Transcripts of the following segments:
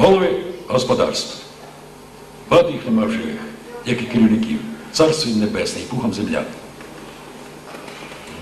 голови господарства. Багато їх нема в живих, як і керівників. Царство їм небесне і пухом земля.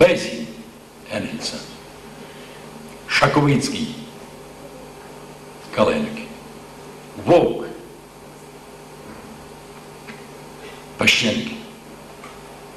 Безгін Енгельса, Шаковицький, Каленик, Вовк, Пащенки.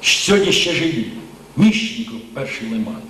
Сьогодні ще живі. Міщенко, перший лиман,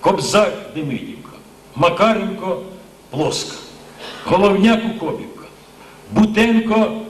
Кобзар Демидівка, Макаренко Плоска, Головняк Укобівка, Бутенко.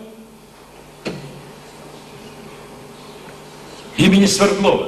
Імені Свердлова,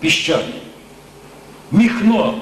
Піщані, Міхно,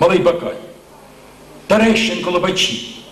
Малий Бакай, Терещенко Лобачі.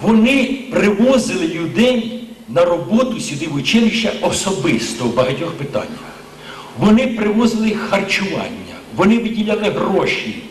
Вони привозили людей на роботу сюди в училище особисто в багатьох питаннях. Вони привозили харчування, вони виділяли гроші,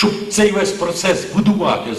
щоб цей весь процес будувати,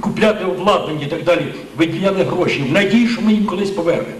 купляти обладнання і так далі, виділяли гроші в надії, що ми їм колись повернемо.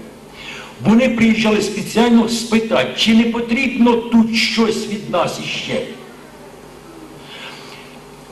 Вони приїжджали спеціально спитати, чи не потрібно тут щось від нас іще.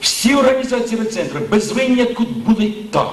Всі організації центру без винятку були там.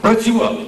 Працювали.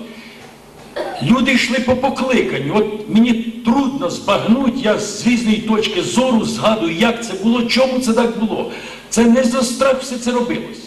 Люди йшли по покликанню. От мені трудно збагнути, я з різної точки зору згадую, як це було, чому це так було. Це не за страх все це робилось.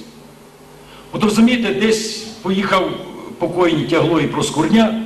От розумієте, десь поїхав покойний тягло і проскурня,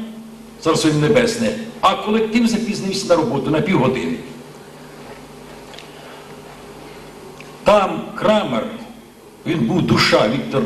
царство небесне, а колектив запізнився на роботу на півгодини. Там Крамер, він був душа, Віктор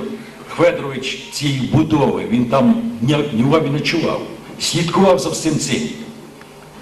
Федорович цієї будови, він там днював і ночував, слідкував за всім цим.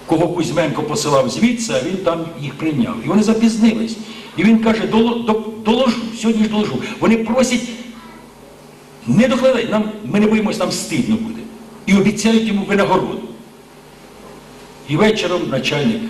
Кого Кузьменко посилав звідси, а він там їх прийняв. І вони запізнились. І він каже, доложу, сьогодні ж доложу. Вони просять, не докладай, нам, ми не боїмось, нам стидно буде. І обіцяють йому винагороду. І вечором начальник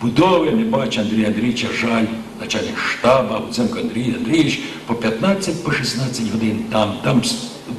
будови, не бачу Андрія Андрійовича, жаль, начальник штаба, Гуценко Андрій Андрійович, по 15 по 16 годин там, там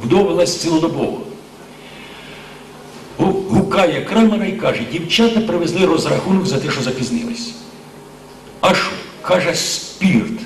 будовувалась цілодобово. Гу- Гукає Крамера і каже, дівчата привезли розрахунок за те, що запізнились. А що? Каже, спірт.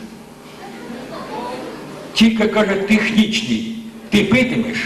Тільки каже, технічний. Ти питимеш?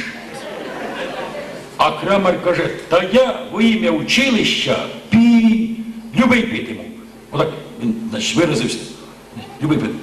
А Крамер каже, та я во ім'я училища пі, любий питиму. Отак він значить, виразився. Любий питиму.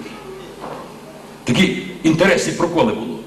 Такі інтересні проколи було.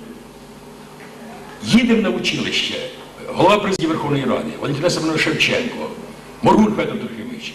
Їдемо на училище. Голова президії Верховної Ради, Валентина Семеновна Шевченко, Моргун Федор Трохимович,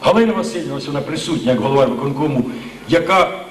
Галина Васильівна, ось вона присутня, як голова виконкому, яка,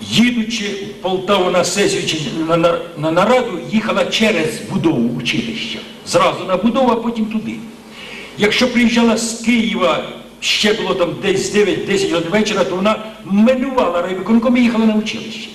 їдучи в Полтаву на сесію чи на, на, на нараду, їхала через будову училища. Зразу на будову, а потім туди. Якщо приїжджала з Києва, ще було там десь 9-10 годин вечора, то вона минувала райвиконком і їхала на училище.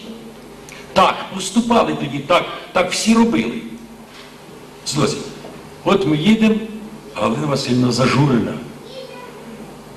Так, поступали тоді, так, так всі робили. Злозі. От ми їдемо, Галина Васильівна зажурена.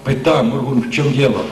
Пита Мургун, в чому діло?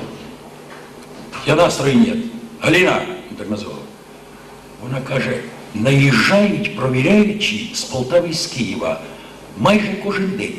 Я настрою нет. Галина, він так назвав. Вона каже, наїжджають провіряючі з Полтави і з Києва майже кожен день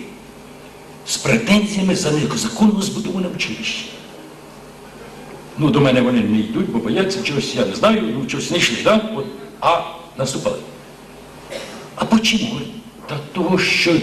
з претензіями за незаконно збудоване училище. Ну, до мене вони не йдуть, бо бояться чогось, я не знаю, ну чогось не йшли, да? От, а наступали. А почому? Та того, що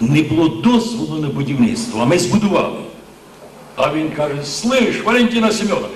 не було дозволу на будівництво, а ми збудували. А він каже, слышь, Валентина Семеновна,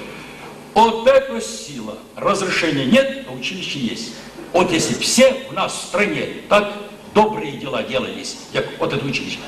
от это сила. Разрешения нет, а училище есть. Вот если все в нас в стране так добрые дела делались, как вот это училище.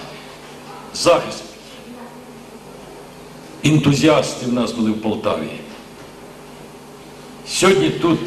Захист. Ентузіасти в нас були в Полтаві. Сьогодні тут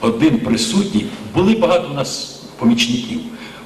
один присутній, були багато у нас помічників.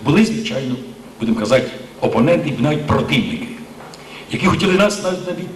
Були, звичайно, будемо казати, опоненти і навіть противники, які хотіли нас навіть,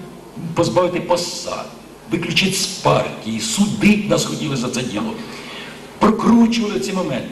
позбавити посад, виключити з партії, судити нас хотіли за це діло. Прокручували ці моменти.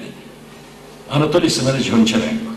Анатолій Семенович Гончаренко.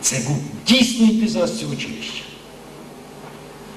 Це був дійсний ентузіаст цього училища.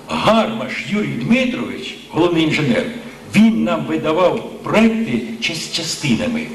Гармаш Юрій Дмитрович, головний інженер, він нам видавав проекти час- частинами,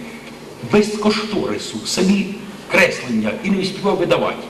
без кошторису, самі креслення і не успівав видавати.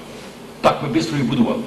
Так ми швидко і будували.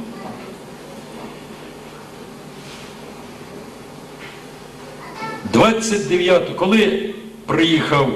29, коли приїхав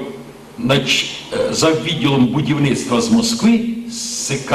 е, за відділом будівництва з Москви, з СК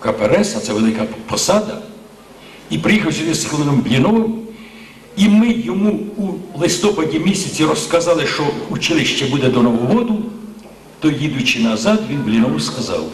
КПРС, а це велика посада, і приїхав сюди з Хеленом Бліновим, і ми йому у листопаді місяці розказали, що училище буде до Нового то їдучи назад, він Блінову сказав,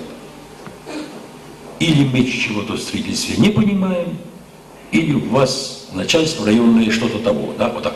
или мы чего-то в строительстве не понимаем, или у вас начальство районное что-то того. Да? Отак.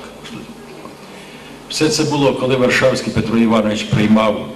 Все це було, коли Варшавський Петро Іванович приймав.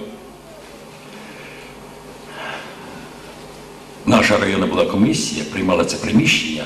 Наша районна була комісія, приймала це приміщення,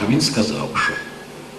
то він сказав, що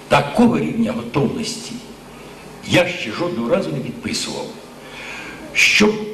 такого рівня готовності я ще жодного разу не підписував. Щоб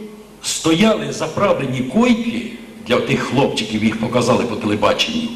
стояли заправлені койки для тих хлопчиків, їх показали по телебаченню,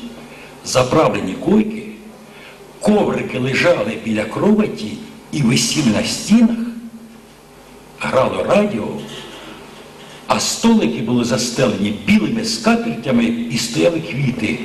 заправлені койки, коврики лежали біля кроваті і висіли на стінах, грало радіо, а столики були застелені білими скатертями і стояли квіти.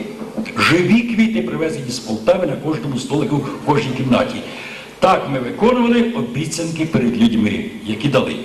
Живі квіти привезені з Полтави на кожному столику в кожній кімнаті. Так ми виконували обіцянки перед людьми, які дали.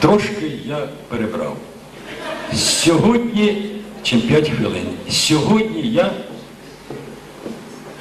Трошки я перебрав. Сьогодні, чим 5 хвилин, сьогодні я,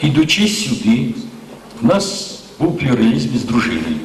ідучи сюди, в нас був плюралізм з дружиною.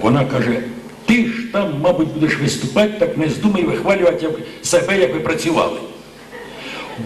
Вона каже, ти ж там, мабуть, будеш виступати, так не здумай вихвалювати себе, як ви працювали.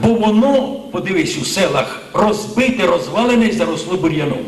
Бо воно, подивись, у селах розбите, розвалене і заросло бур'яном.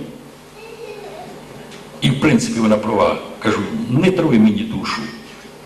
І в принципі вона права. Кажу, не трави мені душу.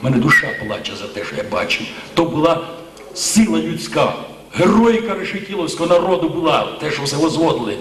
Мене душа плаче за те, що я бачу. То була сила людська, героїка решетіловського народу була, те, що все возводили.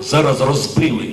Зараз розбили,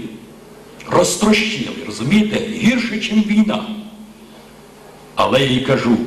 розтрощили, розумієте? Гірше, ніж війна. Але я їй кажу,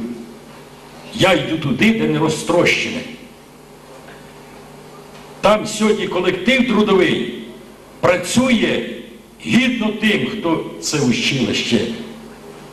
я йду туди, де не розтрощене. Там сьогодні колектив трудовий працює гідно тим, хто це училище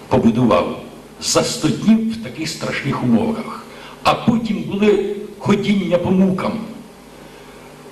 побудував за 100 днів в таких страшних умовах. А потім були ходіння по мукам.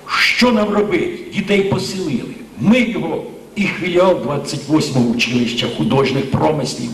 Що нам робити? Дітей поселили. Ми його і філіал 28-го училища художніх промислів.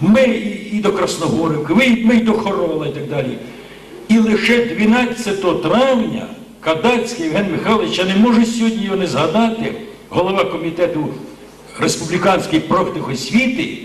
Ми і- і до Красногорівки, ми, й до Хорола і так далі. І лише 12 травня Кадацький Євген Михайлович, я не можу сьогодні його не згадати, голова комітету республіканської профтехосвіти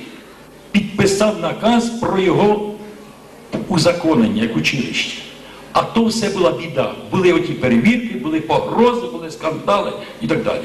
підписав наказ про його узаконення як училище. А то все була біда. Були оті перевірки, були погрози, були скандали і так далі.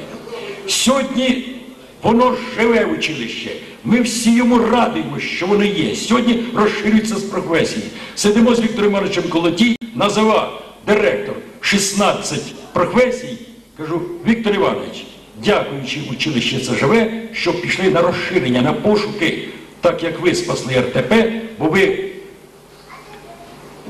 Сьогодні воно живе училище. Ми всі йому радуємо, що воно є. Сьогодні розширюється з професії. Сидимо з Віктором Івановичем Колотій, називав директор 16 професій. Кажу, Віктор Іванович, дякуючи училище це живе, що пішли на розширення, на пошуки, так як ви спасли РТП, бо ви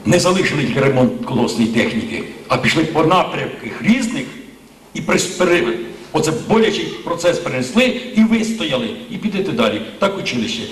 не залишили тільки ремонт колосної техніки, а пішли по напрямках різних і прис- пере- оце болячий процес перенесли і вистояли, і підете далі. Так училище.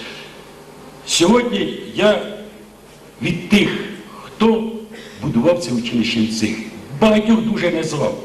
Сьогодні я від тих, хто будував це училище від цих, багатьох дуже не звав.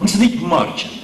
Он сидить Марченко.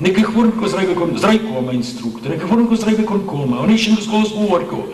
Никифоренко з райвикон, з райкома інструктор, Никифоренко з райвиконкома, Онищенко з колоску Горького.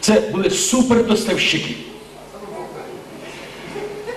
Це були супердоставщики.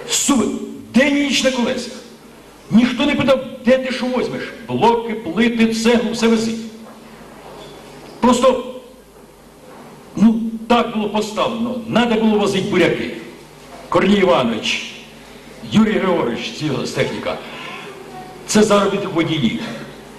Супер. День і ніч на колесах. Ніхто не питав, де ти що возьмеш? Блоки, плити, цеглу, все везить. Просто, ну, так було поставлено. Треба було возити буряки. Корній Іванович, Юрій Григорович, з техніка. Це заробіток водіїв.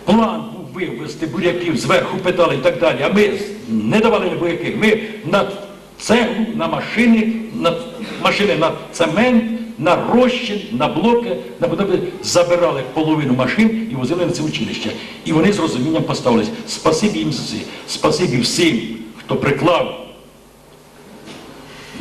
План був вивезти буряків, зверху питали і так далі. А ми не давали буряки. Ми на цеглу, на машини, на машини на цемент, на розчин, на блоки, на подобне забирали половину машин і возили на це училище. І вони з розумінням поставились. Спасибі їм це. Спасибі всім, хто приклав,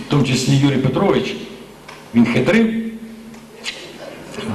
в тому числі Юрій Петрович, він хитрив,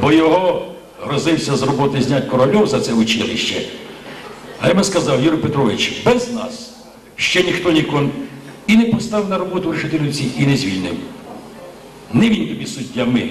бо його грозився з роботи зняти корольов за це училище. А я йому сказав, Юрій Петрович, без нас ще ніхто нікого і не поставив на роботу решетилівці, і не звільнив. Не він тобі суддя, ми.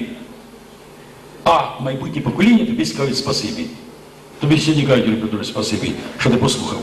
А майбутнє покоління тобі скажуть спасибі. Тобі сьогодні кажуть, Юрій Петрович, спасибі, що ти послухав.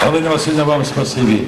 Галина Васильівна, вам спасибі.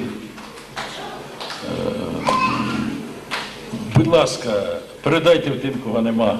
Ласка, передайте тим, кого нема.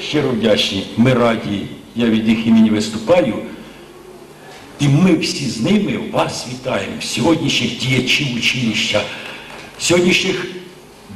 Щиро вдячні. Ми раді, я від їх імені виступаю. І ми всі з ними вас вітаємо, сьогоднішніх діячів училища, сьогоднішніх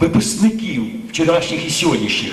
випускників, вчорашніх і сьогоднішніх.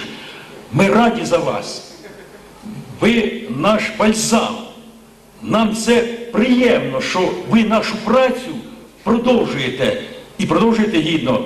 Ми раді за вас. Ви наш бальзам. Нам це приємно, що ви нашу працю продовжуєте і продовжуєте гідно.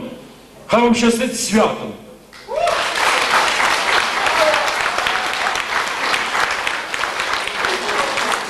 Хай вам щастить святом.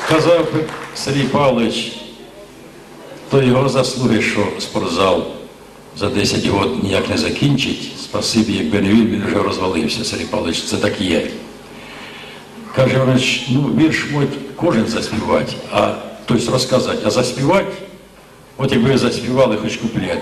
Казав Сергій Павлович, то його заслуги, що спортзал за 10 років ніяк не закінчить. Спасибі, якби не він, він вже розвалився, Сергій Павлович, це так і є. Каже ну вірш може кожен заспівати, а тобто розказати, а заспівати, от якби ви заспівали хоч куплет.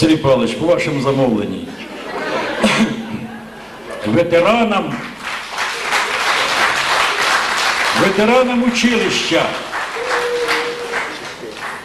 Сергій Павлович, по вашому замовленні. Ветеранам ветеранам училища.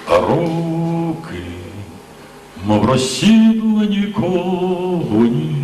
Руки, мов розсідлені коні,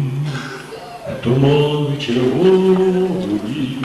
туман червоні,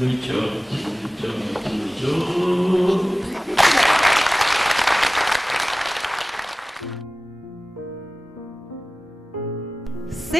летять, летять, летять.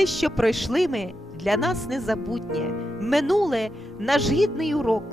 Що пройшли ми, для нас незабутнє. Минуле наш гідний урок.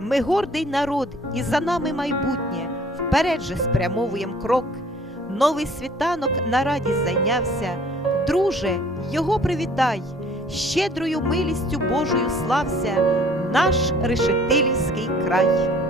Ми гордий народ, і за нами майбутнє. Вперед же спрямовуєм крок. Новий світанок на радість зайнявся. Друже, його привітай, щедрою милістю Божою слався, наш решетилівський край.